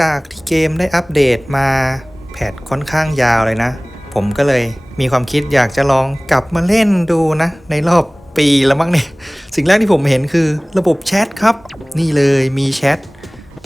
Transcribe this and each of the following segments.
จากที่เกมได้อัปเดตมาแพทค่อนข้างยาวเลยนะ ผมก็เลยมีความคิดอยากจะลองกลับมาเล่นดูนะ ในรอบปีแล้วมั้งเนี่ย สิ่งแรกที่ผมเห็นคือระบบแชทครับ นี่เลยมีแชท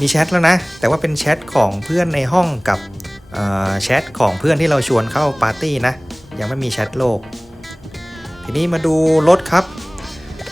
มีแชทแล้วนะ แต่ว่าเป็นแชทของเพื่อนในห้องกับแชทของเพื่อนที่เราชวนเข้าปาร์ตี้นะ ยังไม่มีแชทโลก ทีนี้มาดูรถครับ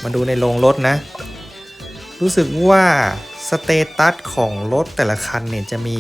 มาดูในโรงรถนะ รู้สึกว่า สเตตัสของรถแต่ละคันเนี่ยจะมี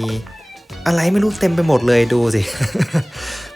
อะไรไม่รู้เต็มไปหมดเลยดูสิ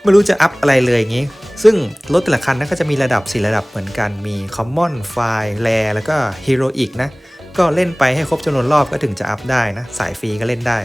ไม่รู้จะอัพอะไรเลยอย่างนี้ ซึ่งรถแต่ละคันนะก็จะมีระดับ 4 ระดับเหมือนกัน มี Common f i r e Rare แล้วก็ Heroic นะ ก็เล่นไปให้ครบจำนวนรอบก็ถึงจะอัพได้นะ สายฟรีก็เล่นได้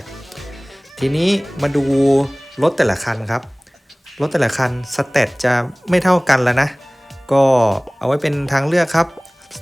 ทีนี้มาดูรถแต่ละคันครับ รถแต่ละคันสเตตจะไม่เท่ากันแล้วนะ ก็เอาไว้เป็นทางเลือกครับ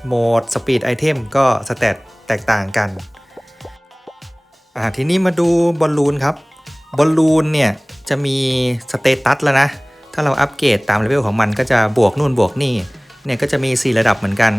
โหมดสปีดไอเทมก็สเตตแตกต่างกัน อ่าทีนี้มาดูบอลลูนครับบอลลูนเนี่ยจะมีสเตตัสแล้วนะ ถ้าเราอัปเกรดตามเลเวลของมันก็จะบวกนู่นบวกนี่เนี่ยก็จะมี 4 ระดับเหมือนกัน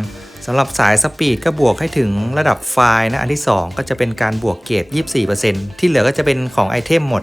สำหรับสายสปีดก็บวกให้ถึงระดับไฟล์นะ อันที่ 2 ก็จะเป็นการบวกเกรด24%ที่เหลือก็จะเป็นของไอเทมหมด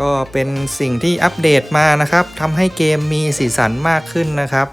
ก็เป็นสิ่งที่อัปเดตมานะครับทำให้เกมมีสีสันมากขึ้นนะครับ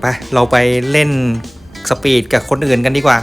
ไป เราไปเล่นสปีดกับคนอื่นกันดีกว่า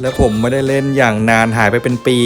แล้วผมไม่ได้เล่นอย่างนานหายไปเป็นปี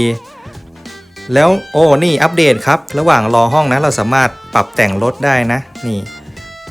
แล้วโอ้นี่อัปเดตครับ ระหว่างรอห้องนะเราสามารถปรับแต่งรถได้นะ นี่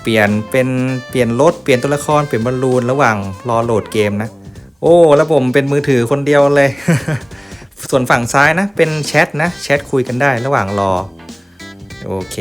เปลี่ยนเป็นเปลี่ยนรถเปลี่ยนตัวละครเปลี่ยนบอลลูนระหว่างรอโหลดเกมนะ โอ้แล้วผมเป็นมือถือคนเดียวเลย ส่วนฝั่งซ้ายนะ เป็นแชทนะแชทคุยกันได้ระหว่างรอ โอเค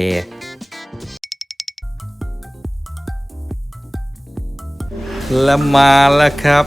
แล้วมาแล้วครับ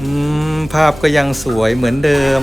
อืม ภาพก็ยังสวยเหมือนเดิม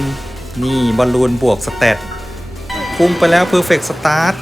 นี่บอลลูนบวกสเตตพุ่งไปแล้ว Perfect Start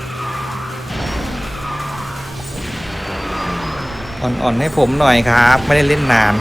อ่อนๆให้ผมหน่อยครับ ไม่ได้เล่นนาน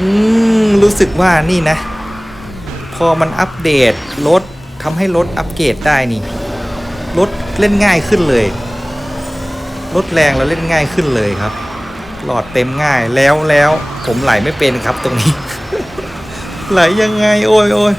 อืม รู้สึกว่านี่นะ พอมันอัปเดตรถทำให้รถอัปเกรดได้นี่รถเล่นง่ายขึ้นเลย รถแรงแล้วเล่นง่ายขึ้นเลยครับ หลอดเต็มง่ายแล้วแล้วผมไหลไม่เป็นครับตรงนี้ ไหลยังไง โอ้ยโอ้ย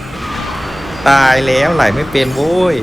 ตายแล้วไหลไม่เป็นโว้ย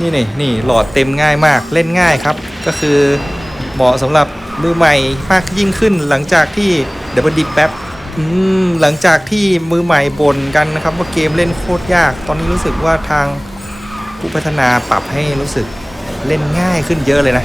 นี่นี่นี่หลอดเต็มง่ายมากเล่นง่ายครับ ก็คือเหมาะสำหรับมือใหม่มากยิ่งขึ้นหลังจากที่เดี๋ยวมันดิแป๊บหลังจากที่มือใหม่บ่นกันนะครับว่าเกมเล่นโคตรยาก ตอนนี้รู้สึกว่าทางผู้พัฒนาปรับให้รู้สึกเล่นง่ายขึ้นเยอะเลยนะ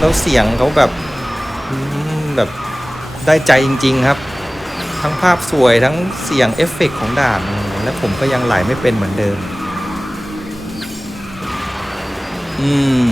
แล้วเสียงเขาแบบแบบได้ใจจริง ๆ ครับ ทั้งภาพสวยทั้งเสียงเอฟเฟกต์ของด่าน และผมก็ยังไหลไม่เป็นเหมือนเดิม อืม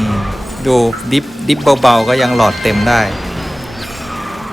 ดูดิฟดิฟเบาๆก็ยังหลอดเต็มได้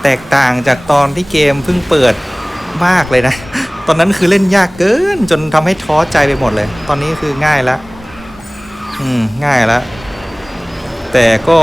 แตกต่างจากตอนที่เกมเพิ่งเปิดมากเลยนะ ตอนนั้นคือเล่นยากเกิน จนทำให้ท้อใจไปหมดเลย ตอนนี้คือง่ายแล้ว อืม ง่ายแล้ว แต่ก็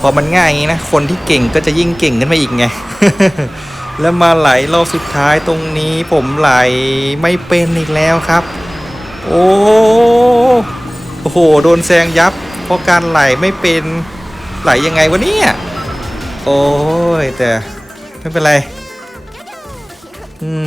พอมันง่ายอย่างนี้นะ คนที่เก่งก็จะยิ่งเก่งขึ้นมาอีกไง แล้วมาไหลรอบสุดท้ายตรงนี้ผมไหลไม่เป็นอีกแล้วครับ โอ้โอ้โห โดนแซงยับ เพราะการไหลไม่เป็นไหลยังไงวะเนี่ย โอ้ยแต่ไม่เป็นไร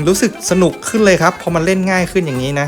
รู้สึกสนุกขึ้นเลยครับ พอมันเล่นง่ายขึ้นอย่างนี้นะ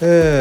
เออ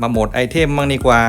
มาโหมดไอเทมบ้างดีกว่า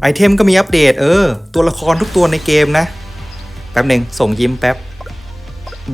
ไอเทมก็มีอัปเดต เออ ตัวละครทุกตัวในเกมนะ แป๊บหนึ่งส่งยิ้มแป๊บ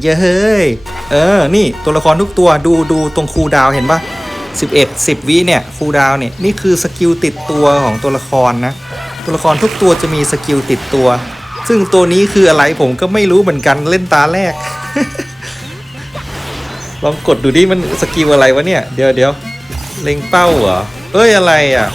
เย้ย เออ นี่ตัวละครทุกตัวดูดูตรงคูดาวเห็นปะ11 10วิเนี่ยคูดาวเนี่ยนี่คือสกิลติดตัวของตัวละครนะ ตัวละครทุกตัวจะมีสกิลติดตัว ซึ่งตัวนี้คืออะไรผมก็ไม่รู้เหมือนกันเล่นตาแรก ลองกดดูดิมันสกิลอะไรวะเนี่ย เดี๋ยวเดี๋ยวเล็งเป้าเหรอเอ้ยอะไรอะ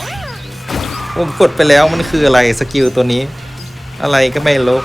ผมกดไปแล้วมันคืออะไรสกิลตัวนี้ อะไรก็ไม่รู้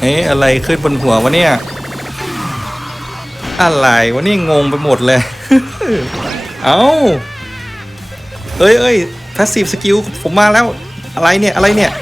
เอ๊ะอะไรขึ้นบนหัววะเนี่ย อะไรวะนี่งงไปหมดเลย เอาเอ้ยเอ้ยพาสซีฟสกิลผมมาแล้ว อะไรเนี่ย อะไรเนี่ย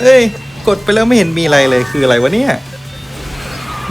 เอ้ย กดไปแล้วไม่เห็นมีอะไรเลย คืออะไรวะเนี่ย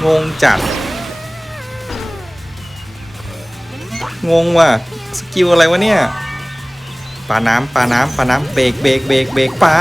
งงจัด งงว่ะ สกิลอะไรวะเนี่ย ปลาน้ำปลาน้ำปลาน้ำเบรกเบรกเบรกเบรกปลา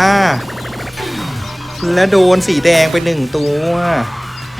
และโดนสีแดงไปหนึ่งตัว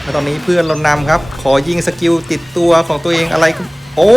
แล้วตอนนี้เพื่อนเรานำครับ ขอยิงสกิลติดตัวของตัวเองอะไรก็โอ้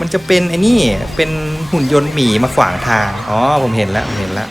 มันจะเป็นไอ้นี่ เป็นหุ่นยนต์หมีมาขวางทาง อ๋อ ผมเห็นแล้วเห็นแล้ว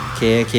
โอเคโอเค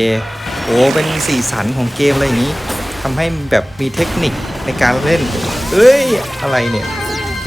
โอ้เป็นสีสันของเกมอะไรอย่างนี้ทำให้แบบมีเทคนิคในการเล่น เอ้ย อะไรเนี่ย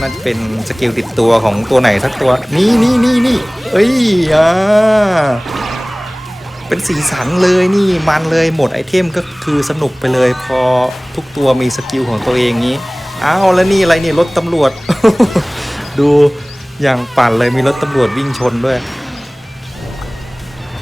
น่าจะเป็นสกิลติดตัวของตัวไหนสักตัว นี่นี่นี่นี่เอ้ยอ่าเป็นสีสันเลยนี่มันเลยหมดไอเทมก็คือสนุกไปเลยพอทุกตัวมีสกิลของตัวเองนี้อ้าวแล้วนี่อะไรเนี่ยรถตำรวจ ดูอย่างปั่นเลยมีรถตำรวจวิ่งชนด้วย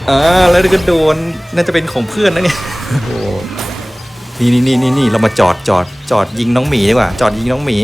อ่าแล้วก็โดนน่าจะเป็นของเพื่อนนะเนี่ยโอ้โหนี่นี่นี่นี่นี่เรามาจอดจอดจอดยิงน้องหมีดีกว่า จอดยิงน้องหมี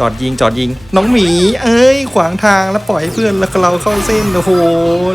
จอดยิงจอดยิง น้องหมี เอ้ย ขวางทางแล้วปล่อยให้เพื่อนแล้วเราเข้าเส้น โอ้โห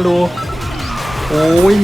ดูโอ้ย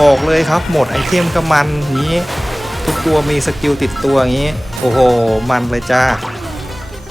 บอกเลยครับ หมดไอเทมก็มันนี้ ทุกตัวมีสกิลติดตัวอย่างนี้ โอ้โห มันเลยจ้า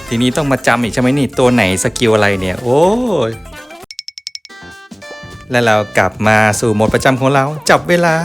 ทีนี้ต้องมาจำอีกใช่ไหมนี่ ตัวไหนสกิลอะไรเนี่ย โอ้ย และเรากลับมาสู่โหมดประจำของเราจับเวลา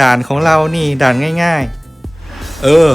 ด่านของเรานี่ด่านง่าย ๆ เออ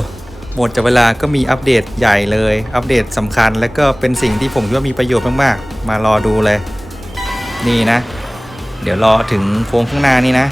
หมดจับเวลาก็มีอัปเดตใหญ่เลย อัปเดตสำคัญ และก็เป็นสิ่งที่ผมคิดว่ามีประโยชน์มากๆ มารอดูเลย นี่นะ เดี๋ยวรอถึงโค้งข้างหน้านี่นะ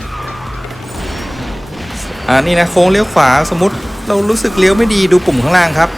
อ่านี่นะโค้งเลี้ยวขวาสมมติเรารู้สึกเลี้ยวไม่ดีดูปุ่มข้างล่างครับ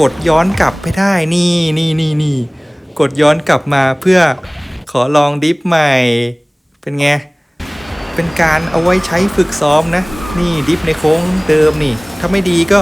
กดย้อนกลับไปได้นี่นี่นี่นี่กดย้อนกลับมาเพื่อขอลองดิฟใหม่ เป็นไง เป็นการเอาไว้ใช้ฝึกซ้อมนะ นี่ดิฟในโค้งเดิมนี่ ถ้าไม่ดีก็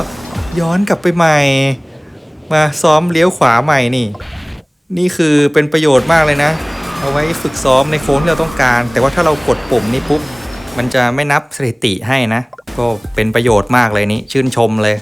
ย้อนกลับไปใหม่ มาซ้อมเลี้ยวขวาใหม่นี่ นี่คือเป็นประโยชน์มากเลยนะ เอาไว้ฝึกซ้อมในโค้งที่เราต้องการ แต่ว่าถ้าเรากดปุ่มนี้ปุ๊บมันจะไม่นับสถิติให้นะ ก็เป็นประโยชน์มากเลยนี่ชื่นชมเลย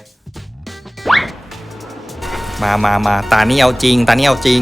มามามาตานี้เอาจริง ตานี้เอาจริง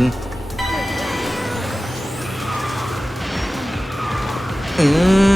อืม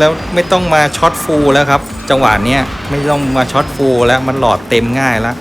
แล้วไม่ต้องมาช็อตฟูลแล้วครับ จังหวะเนี้ยไม่ต้องมาช็อตฟูลแล้วมันหลอดเต็มง่ายแล้ว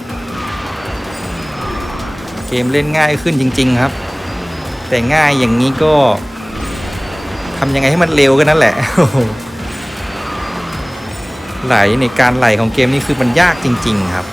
เกมเล่นง่ายขึ้นจริง ๆครับ แต่ง่ายอย่างนี้ก็ทำยังไงให้มันเร็วกันนั่นแหละไหลในการไหลของเกมนี้คือมันยากจริง ๆ ครับ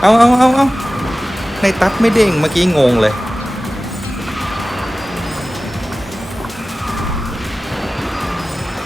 เอาเอาเอาเอาในตัดไม่เด้งเมื่อกี้งงเลย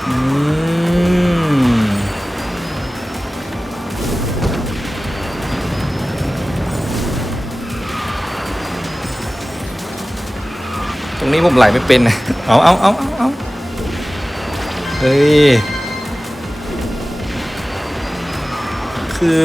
ตรงนี้ผมไหลไม่เป็นนะเอาเอาเอาเอาเอาเฮ้ย คือ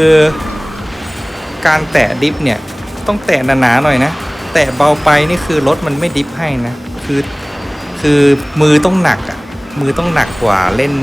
การแตะดิฟเนี่ย ต้องแตะหนาๆหน่อยนะ แตะเบาไปนี่คือรถมันไม่ดิฟให้นะ คือ คือมือต้องหนักอะ่ะ มือต้องหนักกว่าเล่น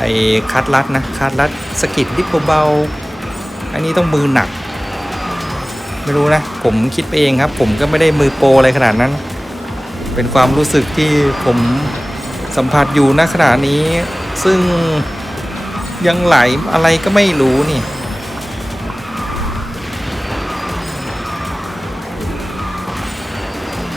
ไอ้คัดลัดนะคัดลัดสกิดดิบเบาๆอันนี้ต้องมือหนัก ไม่รู้นะ ผมคิดไปเองครับ ผมก็ไม่ได้มือโปรอะไรขนาดนั้น เป็นความรู้สึกที่ผมสัมผัสอยู่ณขณะนี้ ซึ่งยังไหลอะไรก็ไม่รู้นี่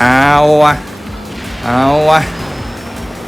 เอาวะเอาวะ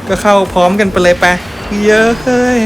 ก็เข้าพร้อมกันไปเลยไปเยอะเฮ้ย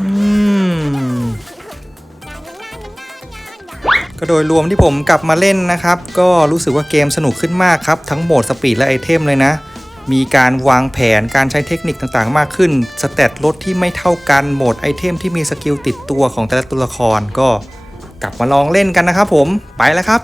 อืมก็โดยรวมที่ผมกลับมาเล่นนะครับ ก็รู้สึกว่าเกมสนุกขึ้นมากครับ ทั้งโหมดสปีดและไอเทมเลยนะ มีการวางแผนการใช้เทคนิคต่างๆ มากขึ้น สเตตรถที่ไม่เท่ากันโหมดไอเทมที่มีสกิลติดตัวของแต่ละตัวละครก็กลับมาลองเล่นกันนะครับผมไปแล้วครับ